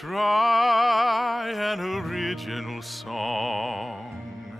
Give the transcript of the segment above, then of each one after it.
try an original song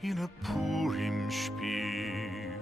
in a Purim spiel?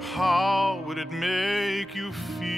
How would it make you feel?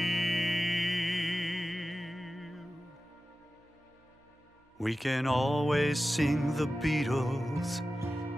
We can always sing the Beatles,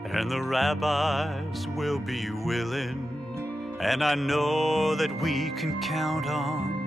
and the rabbis will be willing. And I know that we can count on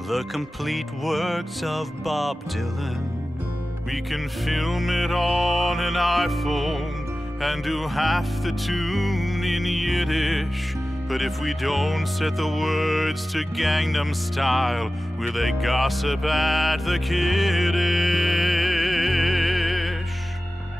the complete works of Bob Dylan. We can film it on an iPhone and do half the tune in Yiddish. But if we don't set the words to Gangnam Style, will they gossip at the Kiddush?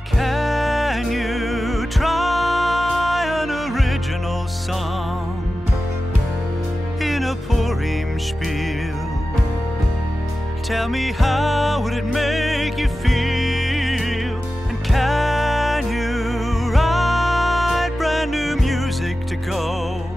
Can you try an original song in a Purim spiel? Tell me how would it make you feel? And can you write brand new music to go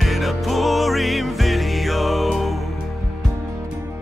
in a Purim video?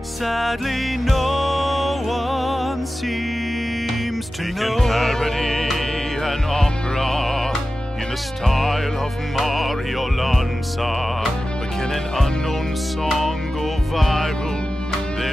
Sadly, no one seems to We know. parody an opera in the style of Mario Lanza. But can an unknown song go viral?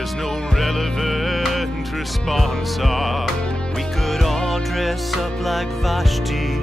There's no relevant response. Ah. We could all dress up like Vashti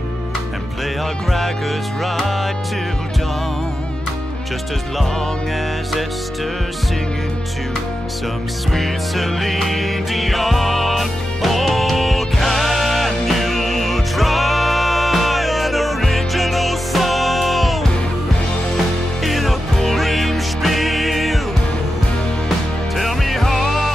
and play our crackers right till dawn. Just as long as Esther's singing to some sweet Celine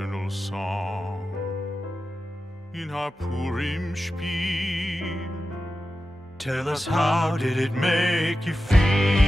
original song in our Purim spiel. Tell us how did it make you feel?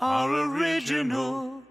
Our original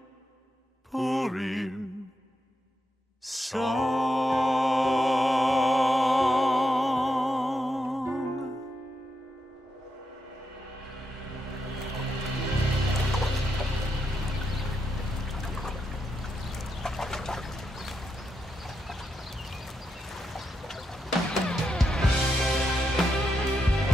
Purim song.